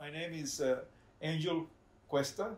My name is uh, Angel Cuesta,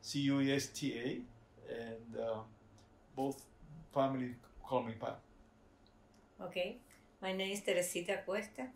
C U E S T A, and uh, both family call me Pa. Okay. My name is Teresita Cuesta.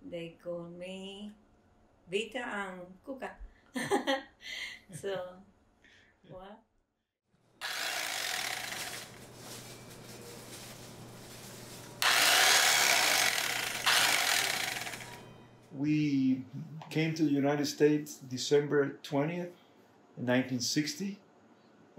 They call me Vita and Cuca. so, what? We came to the United States December 20th, 1960,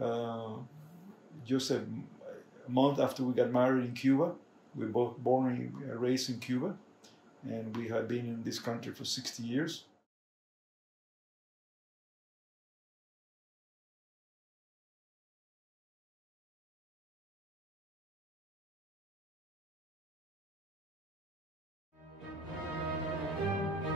uh, just a, month after we got married in Cuba. We were both born and raised in Cuba, and we had been in this country for 60 years.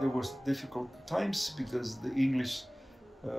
There was difficult times because the English, uh,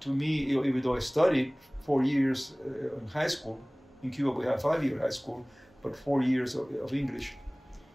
to me, even though I studied four years uh, in high school, in Cuba we have five-year high school, but four years of, of English,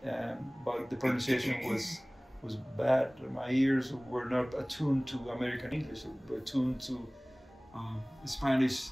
um, but the pronunciation was was bad. My ears were not attuned to American English, but attuned to um, Spanish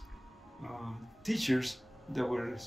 um, teachers that were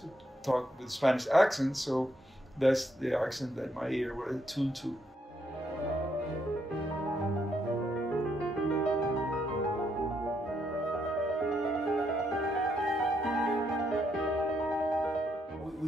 talk with Spanish accent. So that's the accent that my ear were attuned to.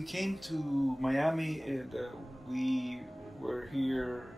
We came to Miami and uh, we were here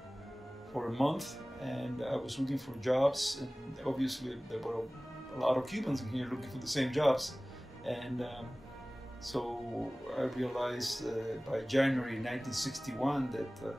for a month and I was looking for jobs and obviously there were a lot of Cubans in here looking for the same jobs and um, so I realized uh, by January 1961 that uh,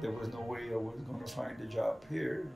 there was no way I was going to find a job here.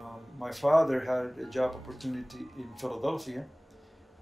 Um, my father had a job opportunity in Philadelphia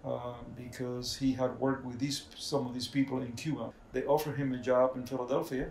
uh, because he had worked with these some of these people in Cuba. They offered him a job in Philadelphia,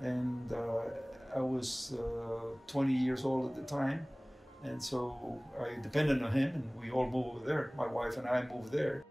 and uh, I was uh, 20 years old at the time, and so I depended on him, and we all moved over there. My wife and I moved there.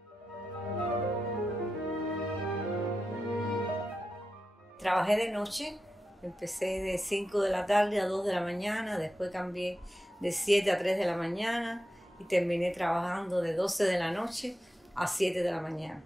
Trabajé de noche, empecé de 5 de la tarde a 2 de la mañana, después cambié de 7 a 3 de la mañana, y terminé trabajando de 12 de la noche a 7 de la mañana.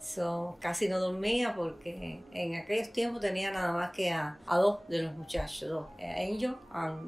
So, casi no dormía porque en aquellos tiempos tenía nada más que a, dos de los muchachos, dos, eh, Angel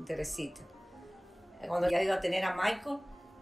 y Teresita. Eh, cuando ya iba a tener a Michael,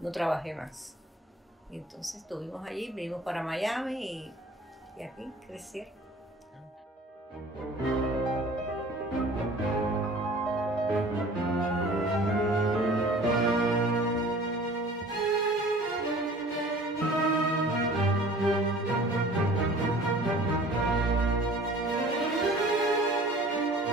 no trabajé más. Y entonces estuvimos allí, vinimos para Miami y, aquí crecieron.